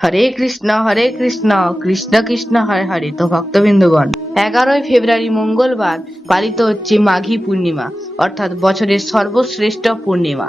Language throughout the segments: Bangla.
হরে কৃষ্ণ হরে কৃষ্ণ কৃষ্ণ কৃষ্ণ, হরে হরে। তো ভক্তবৃন্দগণ, এগারোই ফেব্রুয়ারি মঙ্গলবার পালিত হচ্ছে মাঘী পূর্ণিমা, অর্থাৎ বছরের সর্বশ্রেষ্ঠ পূর্ণিমা।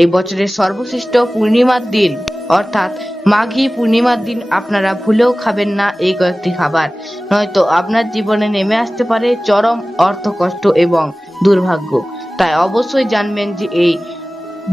এই বছরের সর্বশ্রেষ্ঠ পূর্ণিমার দিন, অর্থাৎ মাঘী পূর্ণিমার দিন আপনারা ভুলেও খাবেন না এই কয়েকটি খাবার। নয়তো আপনার জীবনে নেমে আসতে পারে চরম অর্থ কষ্ট এবং দুর্ভাগ্য। তাই অবশ্যই জানবেন যে এই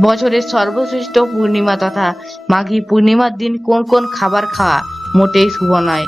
বছরের সর্বশ্রেষ্ঠ পূর্ণিমা তথা মাঘী পূর্ণিমার দিন কোন কোন খাবার খাওয়া মোটেই শুভ নয়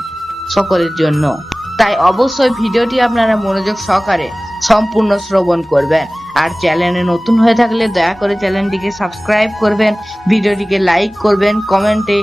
সকলের জন্য। তাই অবশ্যই ভিডিওটি আপনারা মনোযোগ সহকারে সম্পূর্ণ শ্রবণ করবেন। আর চ্যানেলে নতুন হয়ে থাকলে দয়া করে চ্যানেলটিকে সাবস্ক্রাইব করবেন, ভিডিওটিকে লাইক করবেন, কমেন্টে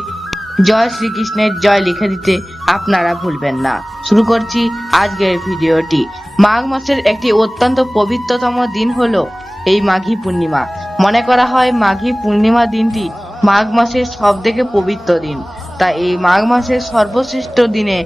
জয় শ্রীকৃষ্ণের জয় লিখে দিতে আপনারা ভুলবেন না। শুরু করছি আজকের ভিডিওটি। মাঘ মাসের একটি অত্যন্ত পবিত্রতম দিন হলো এই মাঘী পূর্ণিমা। মনে করা হয় মাঘী পূর্ণিমা দিনটি মাঘ মাসের সব থেকে পবিত্র দিন। তাই এই মাঘ মাসের সর্বশ্রেষ্ঠ দিনে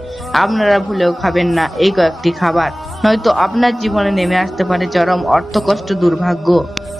আপনারা ভুলেও খাবেন না এই কয়েকটি খাবার। নয়তো আপনার জীবনে নেমে আসতে পারে চরম অর্থকষ্ট দুর্ভাগ্য।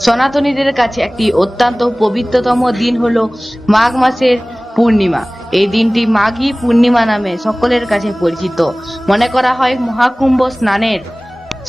সনাতনীদের কাছে একটি অত্যন্ত পবিত্রতম দিন হল মাঘ মাসের পূর্ণিমা। এই দিনটি মাঘী পূর্ণিমা নামে সকলের কাছে পরিচিত। মনে করা হয় মহাকুম্ভ স্নানের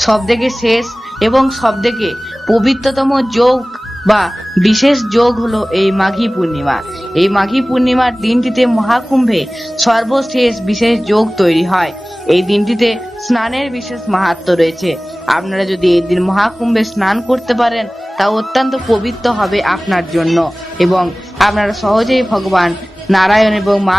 সবথেকে শেষ এবং সবথেকে পবিত্রতম যোগ বা বিশেষ যোগ হলো এই মাঘী পূর্ণিমা। এই মাঘী পূর্ণিমার দিনটিতে মহাকুম্ভে সর্বশেষ বিশেষ যোগ তৈরি হয়। এই দিনটিতে স্নানের বিশেষ মাহাত্ম রয়েছে। আপনারা যদি এই দিন মহাকুম্ভে স্নান করতে পারেন, তা অত্যন্ত পবিত্র হবে আপনার জন্য এবং আপনারা সহজেই ভগবান নারায়ণ এবং মা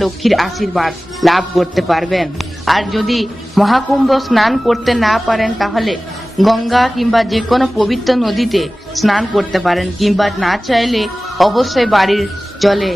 লক্ষ্মীর আশীর্বাদ লাভ করতে পারবেন। আর যদি মহাকুম্ভ স্নান করতে না পারেন, তাহলে গঙ্গা কিংবা যে কোনো পবিত্র নদীতে স্নান করতে পারেন, কিংবা না চাইলে অবশ্যই বাড়ির জলে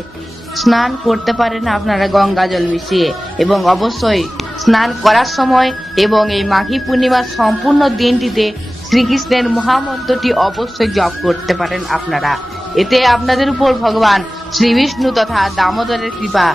স্নান করতে পারেন আপনারা গঙ্গা জল মিশিয়ে। এবং অবশ্যই স্নান করার সময় এবং এই মাঘী পূর্ণিমার সম্পূর্ণ দিনটিতে শ্রীকৃষ্ণের মহামন্ত্রটি অবশ্যই জপ করতে পারেন আপনারা। এতে আপনাদের উপর ভগবান শ্রী বিষ্ণু তথা দামোদরের কৃপা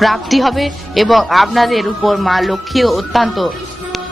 প্রাপ্তি হবে এবং আপনাদের উপর মা লক্ষ্মীও অত্যন্ত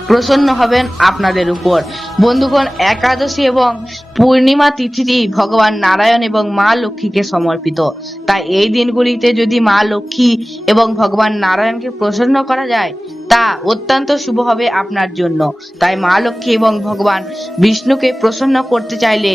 প্রসন্ন হবেন আপনাদের উপর। বন্ধুগণ, একাদশী এবং পূর্ণিমা তিথিটি ভগবান নারায়ণ এবং মা লক্ষ্মীকে সমর্পিত। তাই এই দিনগুলিতে যদি মা লক্ষ্মী এবং ভগবান নারায়ণকে প্রসন্ন করা যায়, তা অত্যন্ত শুভ হবে আপনার জন্য। তাই মা লক্ষ্মী এবং ভগবান বিষ্ণুকে প্রসন্ন করতে চাইলে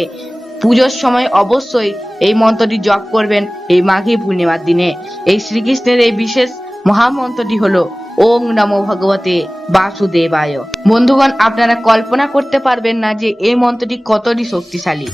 পুজোর সময় অবশ্যই এই মন্ত্রটি জপ করবেন এই মাঘী পূর্ণিমার দিনে। এই শ্রীকৃষ্ণের এই বিশেষ মহামন্ত্রটি হলো, ওং নমো ভগবতে বাসুদেবায়। বন্ধুগণ, আপনারা কল্পনা করতে পারবেন না যে এই মন্ত্রটি কতটি শক্তিশালী।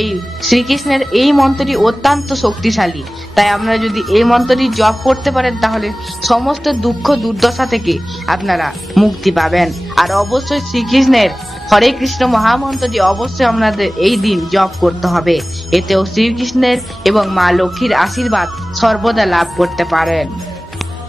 এই শ্রীকৃষ্ণের এই মন্ত্রটি অত্যন্ত শক্তিশালী। তাই আপনারা যদি এই মন্ত্রটি জপ করতে পারেন, তাহলে সমস্ত দুঃখ দুর্দশা থেকে আপনারা মুক্তি পাবেন। আর অবশ্যই শ্রীকৃষ্ণের হরে কৃষ্ণ মহামন্ত্রটি অবশ্যই আপনাদের এই দিন জপ করতে হবে। এতেও শ্রীকৃষ্ণের এবং মা লক্ষ্মীর আশীর্বাদ সর্বদা লাভ করতে পারেন।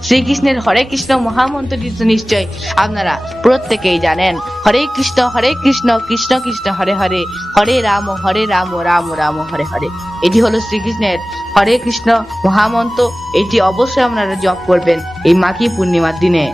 শ্রীকৃষ্ণের হরে কৃষ্ণ মহামন্ত্রটি তো নিশ্চয় আপনারা প্রত্যেকেই জানেন। হরে কৃষ্ণ হরে কৃষ্ণ কৃষ্ণ কৃষ্ণ, হরে হরে হরে রাম হরে রাম রাম রাম, হরে হরে। এটি হলো শ্রীকৃষ্ণের হরে কৃষ্ণ মহামন্ত্র। এটি অবশ্যই আপনারা জপ করবেন এই মাঘী পূর্ণিমার দিনে।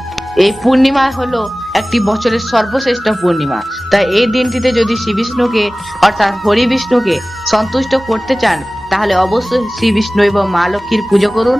এই পূর্ণিমা হলো একটি বছরের সর্বশ্রেষ্ঠ পূর্ণিমা। তাই এই দিনটিতে যদি শ্রী বিষ্ণুকে, অর্থাৎ হরি বিষ্ণুকে সন্তুষ্ট করতে চান, তাহলে অবশ্যই শ্রী বিষ্ণু এবং মা লক্ষ্মীর পুজো করুন।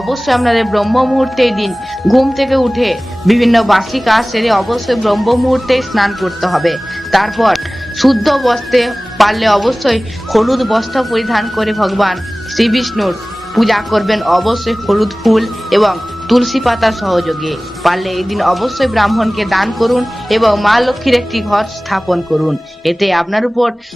অবশ্যই আপনাদের ব্রহ্ম মুহূর্তে দিন ঘুম থেকে উঠে বিভিন্ন বাসি কাজ সেরে অবশ্যই ব্রহ্ম মুহূর্তে স্নান করতে হবে। তারপর শুদ্ধ বস্ত্রে পারলে অবশ্যই হলুদ বস্ত্র পরিধান করে ভগবান শ্রী বিষ্ণুর পূজা করবেন। অবশ্যই হলুদ ফুল এবং তুলসী পাতার সহযোগে। পারলে এই দিন অবশ্যই ব্রাহ্মণকে দান করুন এবং মা লক্ষ্মীর একটি ঘর স্থাপন করুন। এতে আপনার উপর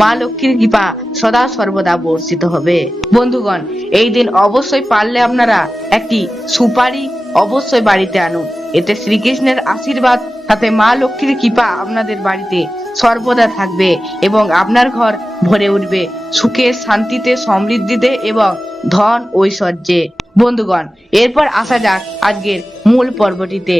মা লক্ষ্মীর কৃপা সদা সর্বদা বর্ষিত হবে। বন্ধুগণ, এই দিন অবশ্যই পারলে আপনারা একটি সুপারি অবশ্যই বাড়িতে আনুন। এতে শ্রীকৃষ্ণের আশীর্বাদ সাথে মা লক্ষ্মীর কৃপা আপনাদের বাড়িতে সর্বদা থাকবে এবং আপনার ঘর ভরে উঠবে। সুখে, শান্তিতে, সমৃদ্ধিতে এবং ধন ঐশ্বর্যে। বন্ধুগণ, এরপর আসা যাক আজকের মূল পর্বটিতে।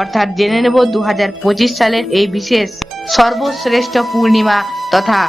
অর্থাৎ জেনে নেব দু হাজার পঁচিশ সালের এই বিশেষ সর্বশ্রেষ্ঠ পূর্ণিমা তথা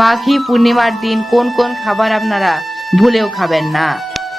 মাঘী পূর্ণিমার দিন কোন কোন খাবার আপনারা ভুলেও খাবেন না।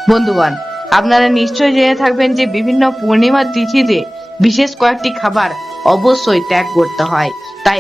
বন্ধুগণ, আপনারা নিশ্চয়ই জেনে থাকবেন যে বিভিন্ন পূর্ণিমার তিথিতে বিশেষ কয়েকটি খাবার অবশ্যই ত্যাগ করতে হয়। তাই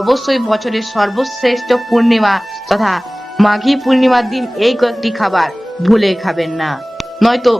অবশ্যই বছরের সর্বশ্রেষ্ঠ পূর্ণিমা তথা মাঘী পূর্ণিমার দিন এই কয়েকটি খাবার ভুলে খাবেন না। নয়তো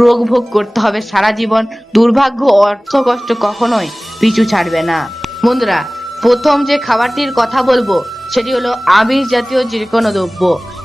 রোগ ভোগ করতে হবে। সারা জীবন দুর্ভাগ্য অর্থ কষ্ট কখনোই পিছু ছাড়বে না। বন্ধুরা, প্রথম যে খাবারটির কথা বলব, সেটি হলো আমিষ জাতীয় যে কোনো দ্রব্য।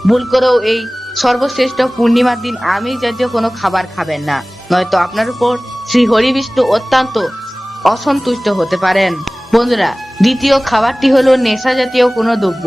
ভুল করেও এই সর্বশ্রেষ্ঠ পূর্ণিমার দিন আমিষ জাতীয় কোনো খাবার খাবেন না। নয়তো আপনার উপর শ্রী হরি বিষ্ণু অত্যন্ত অসন্তুষ্ট হতে পারেন। বন্ধুরা, দ্বিতীয় খাবারটি হলো নেশা জাতীয় কোনো দ্রব্য।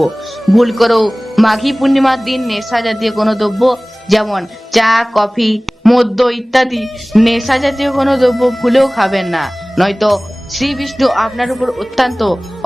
ভুল করেও মাঘী পূর্ণিমার দিন নেশা জাতীয় কোনো দ্রব্য যেমন চা, কফি, মদ্য ইত্যাদি নেশা জাতীয় কোনো দ্রব্য ভুলেও খাবেন না। নয়তো শ্রী বিষ্ণু আপনার উপর অত্যন্ত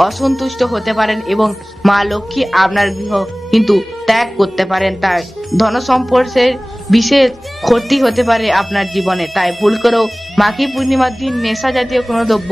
অসন্তুষ্ট হতে পারেন এবং মা লক্ষ্মী আপনার গৃহ কিন্তু ত্যাগ করতে পারেন। তার ধন সম্পর্কের বিশেষ ক্ষতি হতে পারে আপনার জীবনে। তাই ভুল করেও মাঘী পূর্ণিমার দিন নেশা জাতীয় কোনো দ্রব্য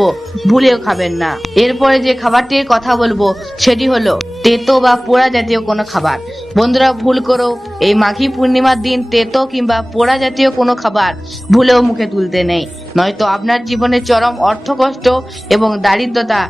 ভুলেও খাবেন না। এরপরে যে খাবারটির কথা বলব, সেটি হলো তেতো বা পোড়া জাতীয় কোনো খাবার। বন্ধুরা, ভুল করেও এই মাঘী পূর্ণিমার দিন তেতো কিংবা পোড়া জাতীয় কোনো খাবার ভুলেও মুখে তুলতে নেই। নয়তো আপনার জীবনে চরম অর্থকষ্ট এবং দারিদ্রতা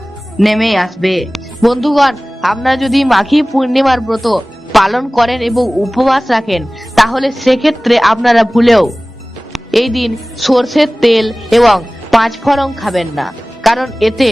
নেমে আসবে। বন্ধুগণ, আপনারা যদি মাঘী পূর্ণিমার ব্রত পালন করেন এবং উপবাস রাখেন, তাহলে সেক্ষেত্রে আপনারা ভুলেও এই দিন সর্ষের তেল এবং পাঁচ ফড়ং খাবেন না, কারণ এতে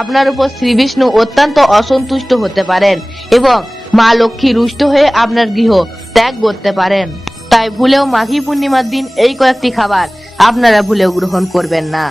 আপনার উপর শ্রীবিষ্ণু অত্যন্ত অসন্তুষ্ট হতে পারেন এবং মা লক্ষ্মী রুষ্ট হয়ে আপনার গৃহ ত্যাগ করতে পারেন। তাই ভুলেও মাঘী পূর্ণিমার দিন এই কয়েকটি খাবার আপনারা ভুলেও গ্রহণ করবেন না।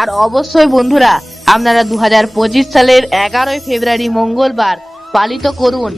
আর অবশ্যই বন্ধুরা, আপনারা দু পঁচিশ সালের এগারোই ফেব্রুয়ারি মঙ্গলবার পালিত করুন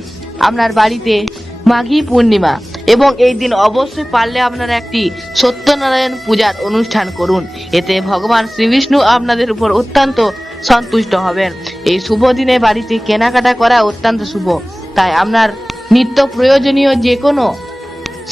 আপনার বাড়িতে মাঘী পূর্ণিমা। এবং এই দিন অবশ্যই পারলে আপনারা একটি সত্যনারায়ণ পূজার অনুষ্ঠান করুন। এতে ভগবান শ্রীবিষ্ণু আপনাদের উপর অত্যন্ত সন্তুষ্ট হবেন। এই শুভ দিনে বাড়িতে কেনাকাটা করা অত্যন্ত শুভ। তাই আপনার নিত্য প্রয়োজনীয় যে কোনো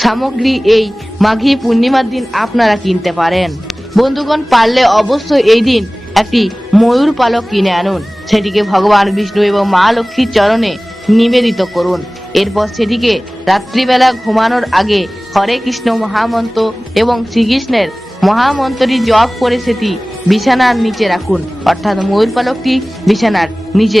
সামগ্রী এই মাঘী পূর্ণিমার দিন আপনারা কিনতে পারেন। বন্ধুগণ, পারলে অবশ্যই এই দিন একটি ময়ূর পালক কিনে আনুন। সেটিকে ভগবান বিষ্ণু এবং মা লক্ষ্মীর চরণে নিবেদিত করুন। এরপর সেটিকে রাত্রিবেলা ঘুমানোর আগে হরে কৃষ্ণ মহামন্ত্র এবং শ্রীকৃষ্ণের মহামন্ত্রটি জপ করে সেটি বিছানার নিচে রাখুন। অর্থাৎ ময়ূর পালকটি বিছানার নিচে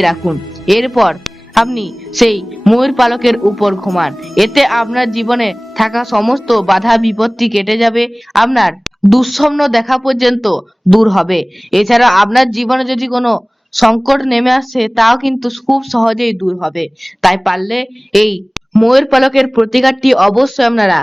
রাখুন। এরপর আপনি সেই ময়ূর পালকের উপর ঘুমান। এতে আপনার জীবনে থাকা সমস্ত বাধা বিপত্তি কেটে যাবে, আপনার দুঃস্বপ্ন দেখা পর্যন্ত দূর হবে। এছাড়া আপনার জীবনে যদি কোনো সংকট নেমে আসছে তাও কিন্তু খুব সহজেই দূর হবে। তাই পারলে এই ময়ূর পালকের প্রতিকারটি অবশ্যই আপনারা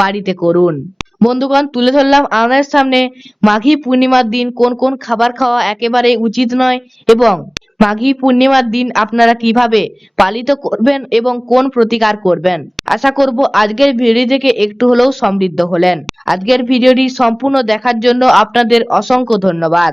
বাড়িতে করুন। বন্ধুগণ, তুলে ধরলাম আমাদের সামনে মাঘী পূর্ণিমার দিন। কোন কোন খাবার খাওয়া একেবারে উচিত নয় এবং মাঘী পূর্ণিমার দিন আপনারা কীভাবে পালিত করবেন এবং কোন প্রতিকার করবেন? আশা করব আজকের ভিডিও থেকে একটু হলেও সমৃদ্ধ হলেন। আজকের ভিডিওটি সম্পূর্ণ দেখার জন্য আপনাদের অসংখ্য ধন্যবাদ।